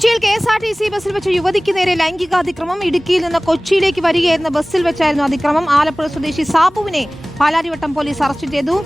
കൊച്ചിയിൽ K S R T C ബസ്സിൽ വെച്ച് യുവതിക്ക് നേരെ ലൈംഗികാതിക്രമം. ഇടുക്കിയിൽ നിന്ന് കൊച്ചിയിലേക്ക് വരികയായിരുന്ന ബസ്സിൽ വെച്ചായിരുന്നു അതിക്രമം. ആലപ്പുഴ സ്വദേശി സാബുവിനെ പാലാരിവട്ടം പോലീസ് അറസ്റ്റ് ചെയ്തു.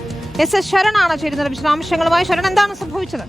എസ് എസ് ശരണാണ് ചേരുന്നത് വിശദാംശങ്ങളുമായി. ശരൺ എന്താണ് സംഭവിച്ചത്?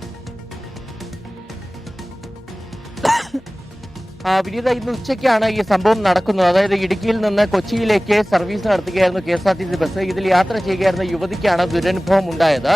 വിനീത ഇന്ന് ഉച്ചയ്ക്കാണ് ഈ സംഭവം നടക്കുന്നത്. അതായത് ഇടുക്കിയിൽ നിന്ന് കൊച്ചിയിലേക്ക് സർവീസ് നടത്തുകയായിരുന്നു K S R T C bus. ഇതിൽ യാത്ര ചെയ്യുകയായിരുന്ന യുവതിക്കാണ് ദുരനുഭവം ഉണ്ടായത്.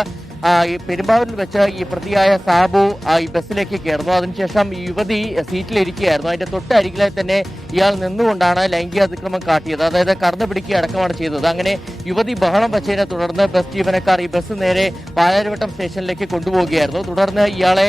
ഈ പെരുമ്പാവൂരിൽ വെച്ച് ഈ പ്രതിയായ സാബു ഈ ബസ്സിലേക്ക് കയറുന്നു. അതിനുശേഷം യുവതി സീറ്റിലിരിക്കുകയായിരുന്നു. അതിന്റെ തൊട്ടരികിലായി തന്നെ ഇയാൾ നിന്നുകൊണ്ടാണ് ലൈംഗിക അതിക്രമം കാട്ടിയത്. അതായത് കടന്നു പിടിക്കുക അടക്കമാണ് ചെയ്തത്. അങ്ങനെ യുവതി ബഹളം വച്ചതിനെ തുടർന്ന് ബസ് ജീവനക്കാർ ഈ ബസ് നേരെ പാലാരിവട്ടം സ്റ്റേഷനിലേക്ക് കൊണ്ടുപോവുകയായിരുന്നു. തുടർന്ന് ഇയാളെ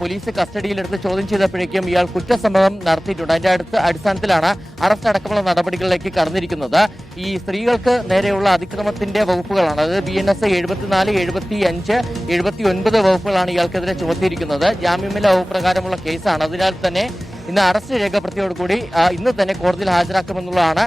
പോലീസ് കസ്റ്റഡിയിലെടുത്ത് ചോദ്യം ചെയ്തപ്പോഴേക്കും ഇയാൾ കുറ്റസമ്മതം നടത്തിയിട്ടുണ്ട്. അതിന്റെ അടുത്ത അടിസ്ഥാനത്തിലാണ് അറസ്റ്റ് അടക്കമുള്ള നടപടികളിലേക്ക് കടന്നിരിക്കുന്നത്. ഈ സ്ത്രീകൾക്ക് നേരെയുള്ള അതിക്രമത്തിന്റെ വകുപ്പുകളാണ്. അതായത് ബി എൻ എസ് എഴുപത്തിനാല് എഴുപത്തി അഞ്ച് എഴുപത്തി ഒൻപത് വകുപ്പുകളാണ് ഇയാൾക്കെതിരെ ചുമത്തിയിരിക്കുന്നത്. ജാമ്യമില്ല വകുപ്പ് പ്രകാരമുള്ള കേസാണ്. അതിനാൽ തന്നെ ഇന്ന് അറസ്റ്റ് രേഖപ്പെടുത്തിയോടുകൂടി ഇന്ന് തന്നെ കോടതിയിൽ ഹാജരാക്കുമെന്നുള്ളതാണ്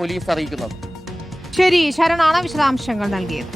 പോലീസ് അറിയിക്കുന്നത്. ശരി ശരണാണ് വിശദാംശങ്ങൾ നൽകിയത്.